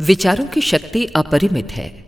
विचारों की शक्ति अपरिमित है।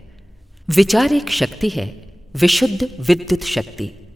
विचार एक शक्ति है, विशुद्ध विद्युत शक्ति,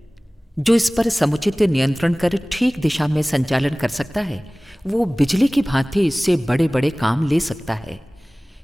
जो इस पर समुचित नियंत्रण कर ठीक दिशा में संचालन कर सकता है। वो बिजली की भांति इससे बड़े बड़े काम ले सकता है।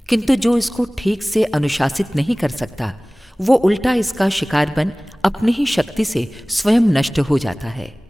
किंतु जो इसको ठीक से अनुशासित नहीं कर सकता, वो उल्टा इसका शिकार बन अपनी ही शक्ति से स्वयं नष्ट हो जाता है।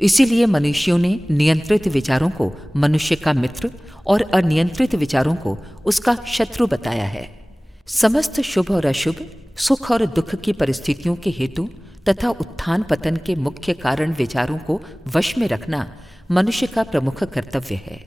इसीलिए मनुष्यों ने नियंत्रित विचारों को, मनुष्य का मित्र और अनियंत्रित विचारों को उसका शत्रु बताया है। समस्त शुभ और अशुभ, सुख और दुख की परिस्थितियों के हेतु तथा उत्थान पतन के मुख्य कारण विचारों को वश में रखना मनुष्य का प्रमुख कर्तव्य है।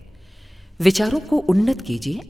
विचारों को उन्नत कीजिए,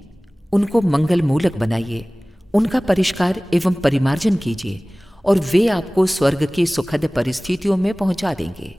उनको मंगल मूलक बनाइए, उनका परिष्कार एवं परिमार्जन कीजिए और वे आपको स्वर्ग की सुखद परिस्थितियों में पहुँचा देंगे।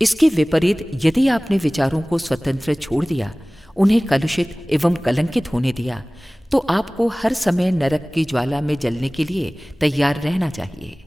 इसके विपरीत, यदि आपने विचारों को स्वतंत्र छोड़ दिया, उन्हें कलुषित एवं कलंकित होने दिया तो आपको हर समय नरक की ज्वाला में जलने के लिए तैयार रहना चाहिए।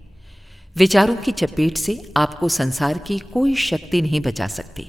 विचारों की चपेट से आपको संसार की कोई शक्ति नहीं बचा सकती।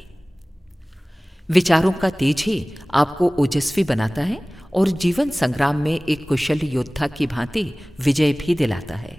विचारों का तेज ही आपको ओजस्वी बनाता है और जीवन संग्राम में एक कुशल योद्धा की भांति विजय भी दिलाता है।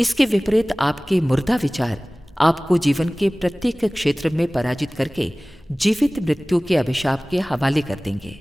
इसके विपरीत आपके मुर्दा विचार आपको जीवन के प्रत्येक क्षेत्र में पराजित करके जीवित मृत्यु के अभिशाप के हवाले कर देंगे।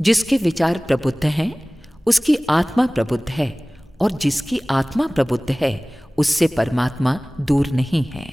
जिसके विचार प्रबुद्ध हैं, उसकी आत्मा प्रबुद्ध है और जिसकी आत्मा प्रबुद्ध है, उससे परमात्मा दूर नहीं है।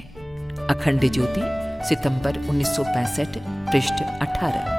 अखंड ज्योति, सितंबर 1965 पृष्ठ 18